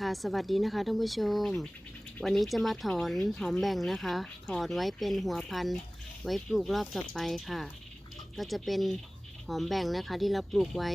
ค่ะสวัสดีนะคะท่านผู้ชม วันนี้จะมาถอนหอมแบ่งนะคะ ถอนไว้เป็นหัวพันธุ์ไว้ปลูกรอบต่อไปค่ะ ก็จะเป็นหอมแบ่งนะคะ ที่เราปลูกไว้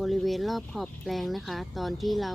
บริเวณรอบขอบแปลงนะคะ ตอนที่เรา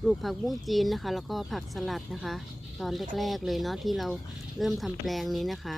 ปลูกผักบุ้งจีนนะคะ แล้วก็ผักสลัดนะคะ ตอนแรกๆเลยเนาะที่เราเริ่มทำแปลงนี้นะคะ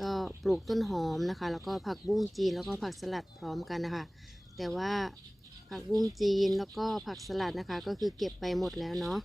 ก็ปลูกต้นหอมนะคะ แล้วก็ผักบุ้งจีนแล้วก็ผักสลัดพร้อมกันนะคะ แต่ว่า ผักบุ้งจีนแล้วก็ผักสลัดนะคะ ก็คือเก็บไปหมดแล้วเนาะ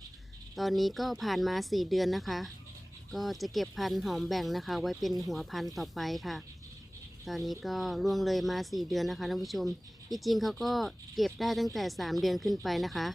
ตอนนี้ก็ผ่านมา 4 เดือนนะคะ ก็จะเก็บพันธุ์หอมแบ่งนะคะ ไว้เป็นหัวพันธุ์ต่อไปค่ะ ตอนนี้ก็ล่วงเลยมา 4 เดือนนะคะท่านผู้ชมที่จริงเขาก็เก็บได้ตั้งแต่ 3 เดือนขึ้นไปนะคะ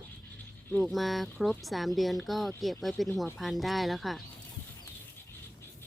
ปลูกมาครบ 3 เดือนก็เก็บไว้เป็นหัวพันธุ์ได้แล้วค่ะ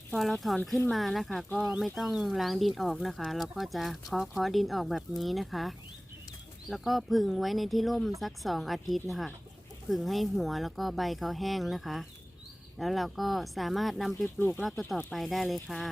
พอเราถอนขึ้นมานะคะ ก็ไม่ต้องล้างดินออกนะคะ เราก็จะเคาะเคาะดินออกแบบนี้นะคะ แล้วก็พึ่งไว้ในที่ร่มสักสองอาทิตย์นะคะพึ่งให้หัวแล้วก็ใบเขาแห้งนะคะ แล้วเราก็สามารถนำไปปลูกรอบต่อๆไปได้เลยค่ะ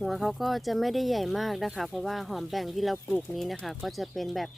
หัวเขาก็จะไม่ได้ใหญ่มากนะคะ เพราะว่าหอมแบ่งที่เราปลูกนี้นะคะ ก็จะเป็นแบบ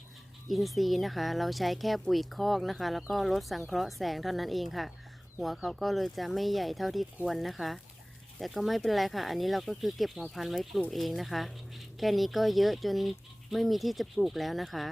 อินทรีย์นะคะ เราใช้แค่ปุ๋ยคอกนะคะ แล้วก็ลดสังเคราะห์แสงเท่านั้นเองค่ะ หัวเขาก็เลยจะไม่ใหญ่เท่าที่ควรนะคะ แต่ก็ไม่เป็นไรค่ะ อันนี้เราก็คือเก็บหัวพันธุ์ไว้ปลูกเองนะคะ แค่นี้ก็เยอะจนไม่มีที่จะปลูกแล้วนะคะ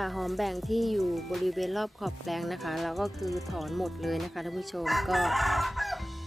ค่ะหอมแบ่งที่อยู่บริเวณรอบขอบแปลงนะคะเราก็คือถอนหมดเลยนะคะท่านผู้ชมก็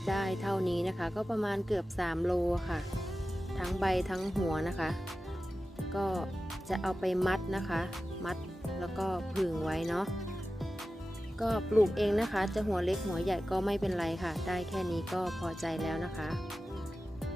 ได้เท่านี้นะคะ ก็ประมาณเกือบ 3 โลค่ะ ทั้งใบทั้งหัวนะคะ ก็จะเอาไปมัดนะคะ มัดแล้วก็ผึ่งไว้เนาะก็ปลูกเองนะคะ จะหัวเล็กหัวใหญ่ก็ไม่เป็นไรค่ะ ได้แค่นี้ก็พอใจแล้วนะคะ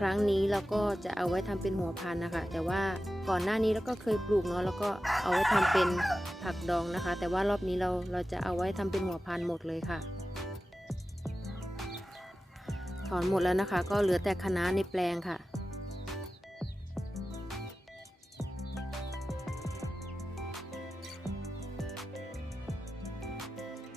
ครั้งนี้เราก็จะเอาไว้ทำเป็นหัวพันนะคะ แต่ว่าก่อนหน้านี้เราก็เคยปลูกเนาะแล้วก็เอาไว้ทำเป็น ผักดองนะคะ แต่ว่ารอบนี้เราเราจะเอาไว้ทำเป็นหัวพันหมดเลยค่ะ ถอนหมดแล้วนะคะ ก็เหลือแต่คะน้าในแปลงค่ะ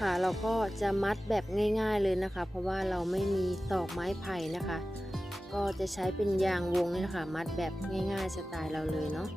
ค่ะเราก็จะมัดแบบง่าย ๆเลยนะคะ เพราะว่าเราไม่มีตอกไม้ไผ่นะคะ ก็จะใช้เป็นยางวงนี่นะคะมัดแบบง่ายๆสไตล์เราเลยเนาะ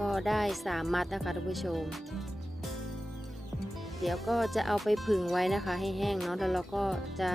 ก็ได้3มัดนะคะท่านผู้ชม เดี๋ยวก็จะเอาไปผึ่งไว้นะคะ ให้แห้งเนาะแล้วเราก็จะ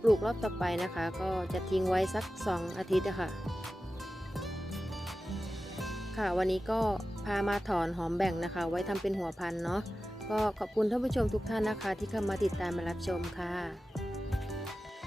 ปลูกรอบต่อไปนะคะ ก็จะทิ้งไว้สัก 2 อาทิตย์อะค่ะค่ะวันนี้ก็พามาถอนหอมแบ่งนะคะ ไว้ทำเป็นหัวพันเนาะก็ขอบคุณท่านผู้ชมทุกท่านนะคะ ที่เข้ามาติดตามมารับชมค่ะ